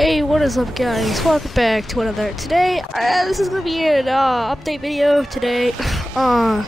Hey, what is up guys? Welcome back to another, today, uh, this is gonna be an uh, update video today, uh,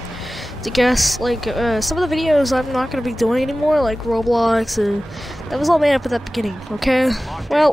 to guess, like, uh, some of the videos I'm not gonna be doing anymore, like Roblox, and that was all made up at the beginning, okay? Well,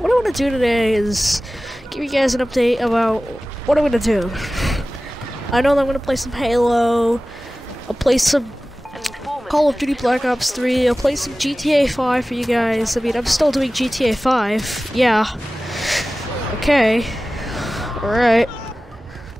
what I wanna do today is give you guys an update about what I'm gonna do. I know that I'm gonna play some Halo, I'll play some Call of Duty Black Ops 3. I'll play some GTA 5 for you guys. I mean, I'm still doing GTA 5. Yeah. Okay. Alright.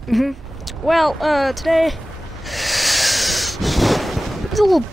Mm hmm Well, uh, today... It's a little...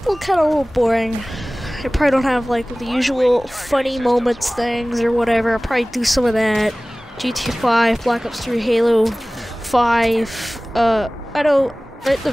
little kind of a little boring. I probably don't have, like, the usual funny moments things or whatever. I'll probably do some of that. GTA 5, Black Ops 3, Halo 5. Uh, I. Right, the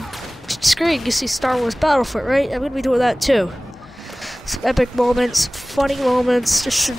screen, you see Star Wars Battlefront, right? I'm gonna be doing that too. Some epic moments, funny moments, just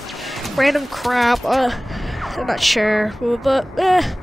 random crap. Uh, I'm not sure, but eh.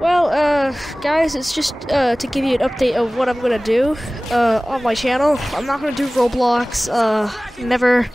Well, uh, guys, it's just uh, to give you an update of what I'm gonna do uh, on my channel. I'm not gonna do Roblox, uh, never,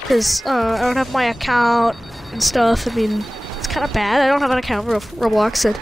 because uh, I don't have my account and stuff. I mean, it's kind of bad. I don't have an account for Roblox, and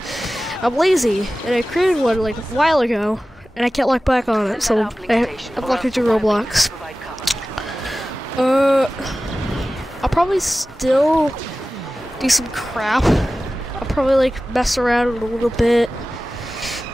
I'm lazy, and I created one like a while ago and I can't lock back on it, so I, I'm locked into Roblox. Uh, I'll probably still do some crap. I'll probably like mess around a little bit,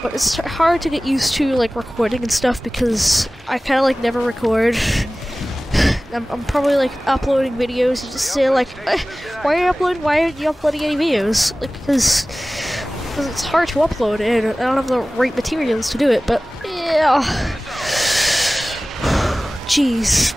but it's hard to get used to like recording and stuff because I kind of like never record. I'm, I'm, probably like uploading videos and just say like, eh, why are you uploading? Why aren't you uploading any videos? Like because because it's hard to upload and I don't have the right materials to do it, but yeah. Jeez.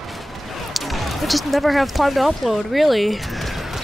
I just never have time to upload, really.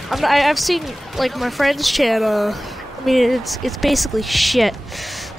I'm not, I, have seen, like, my friend's channel. I mean, it's it's basically shit.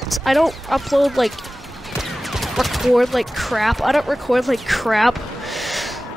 It's, I don't upload, like, record, like, crap. I don't record, like, crap.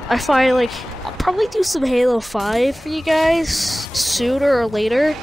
I find, like, I'll probably do some Halo 5 for you guys sooner or later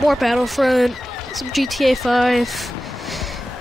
more Battlefront, some GTA 5.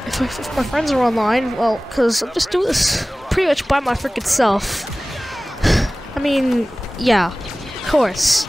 If, if my friends are online, well, because I'm just doing this pretty much by my freaking self. I mean, yeah, of course.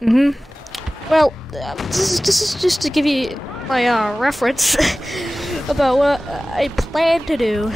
Mm hmm Well, uh, this is this is just to give you my uh, reference about what I plan to do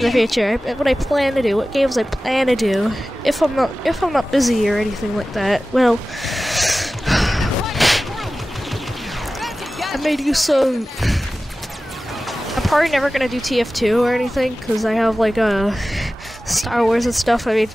the future. What I plan to do, what games I plan to do, if I'm not if I'm not busy or anything like that. Well, I made do some. I'm probably never gonna do TF2 or anything because I have like a uh, Star Wars and stuff. I mean,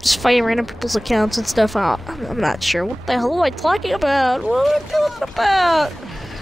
just fighting random people's accounts and stuff. Uh, I'm not sure what the hell am I talking about. What am I talking about?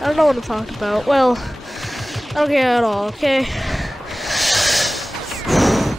I don't know what I'm talking about. Well, I don't care at all. Okay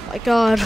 my god.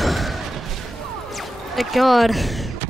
My god.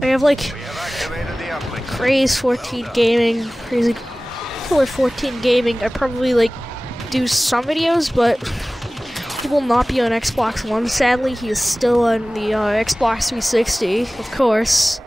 I have like crazy 14 gaming, crazy killer 14 gaming. I probably like do some videos, but he will not be on Xbox One. Sadly, he is still on the uh, Xbox 360, of course.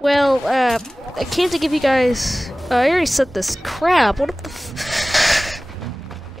Well, uh, I came to give you guys. Uh, I already said this. Crap. What the?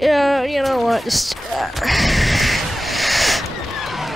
yeah, you know what? Just.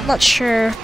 Not sure.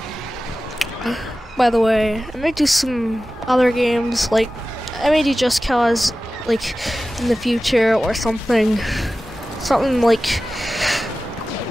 By the way, I may do some other games, like, I may do Just Cause, like, in the future or something. Something like,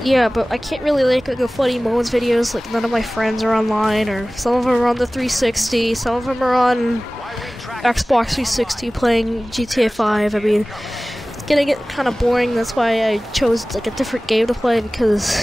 yeah, but I can't really like go funny moments videos, like none of my friends are online, or some of them are on the 360, some of them are on Xbox 360 playing GTA 5, I mean, it's getting it kind of boring, that's why I chose like a different game to play, because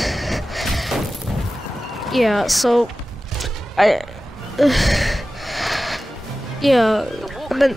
yeah, so I yeah, and then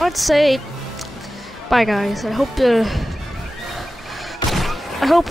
I'd say bye guys. I hope uh, I hope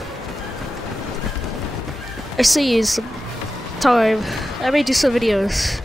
I see you some time. I may do some videos.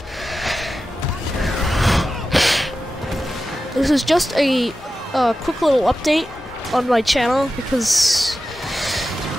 This is just a uh, quick little update on my channel because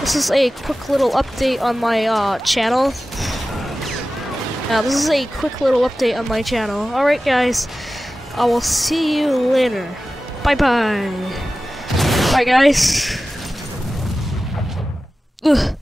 this is a quick little update on my uh, channel. Now, this is a quick little update on my channel. Alright, guys. I will see you later. Bye-bye. Bye, guys. Ugh.